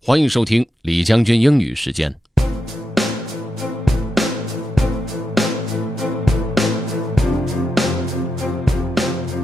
欢迎收听李将军英语时间。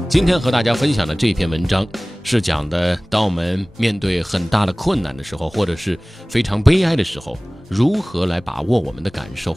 今天和大家分享的这篇文章是讲的，当我们面对很大的困难的时候，或者是非常悲哀的时候，如何来把握我们的感受。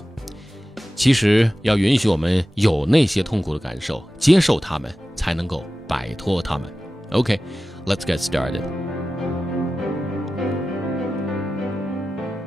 其实要允许我们有那些痛苦的感受，接受他们，才能够摆脱他们。OK，let's get started.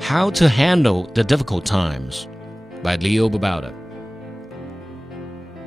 How to Handle the Difficult Times by Leo Babauta.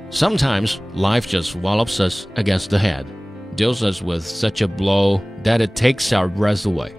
Sometimes life just wallops us against the head, deals us with such a blow that it takes our breath away.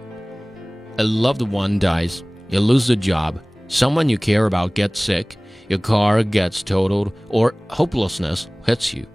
A loved one dies, you lose a job, someone you care about gets sick, your car gets totaled, or hopelessness hits you.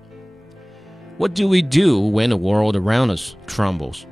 What do we do when the world around us crumbles?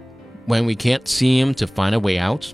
When we can't seem to find a way out?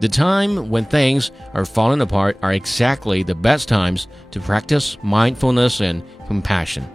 The time when things are falling apart are exactly the best times to practice mindfulness and compassion.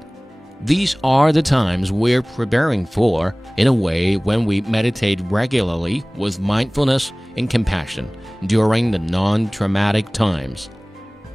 These are the times we're preparing for, in a way, when we meditate regularly with mindfulness and compassion during the non traumatic times.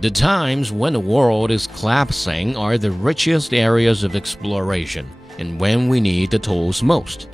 The times when the world is collapsing are the richest areas of exploration and when we need the tools most.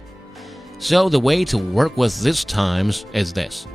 So, the way to work with these times is this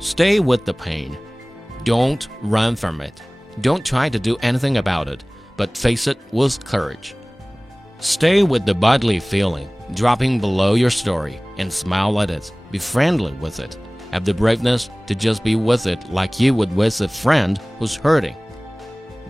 Stay with the pain. Don't run from it. Don't try to do anything about it, but face it with courage. Stay with the bodily feeling, dropping below your story, and smile at it. Be friendly with it. Have the braveness to just be with it like you would with a friend who's hurting.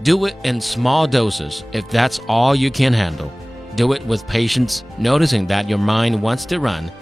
Do it in small doses if that's all you can handle. Do it with patience, noticing that your mind wants to run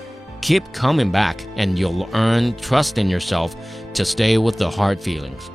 Keep coming back, and you'll earn trust in yourself to stay with the hard feelings.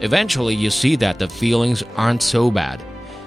Eventually, you see that the feelings aren't so bad,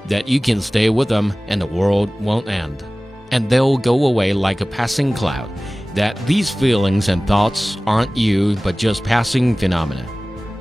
that you can stay with them and the world won't end. And they'll go away like a passing cloud, that these feelings and thoughts aren't you but just passing phenomena.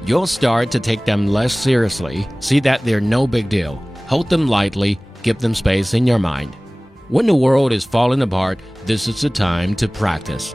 You'll start to take them less seriously, see that they're no big deal, hold them lightly, give them space in your mind. When the world is falling apart, this is the time to practice.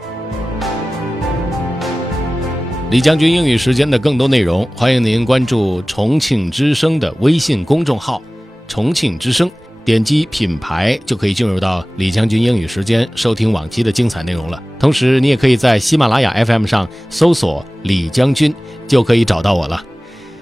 李将军英语时间的更多内容，欢迎您关注重庆之声的微信公众号“重庆之声”，点击品牌就可以进入到李将军英语时间，收听往期的精彩内容了。同时，你也可以在喜马拉雅 FM 上搜索“李将军”，就可以找到我了。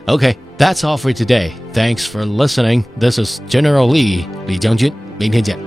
OK, that's all for today. Thanks for listening. This is General Lee 李将军，明天见。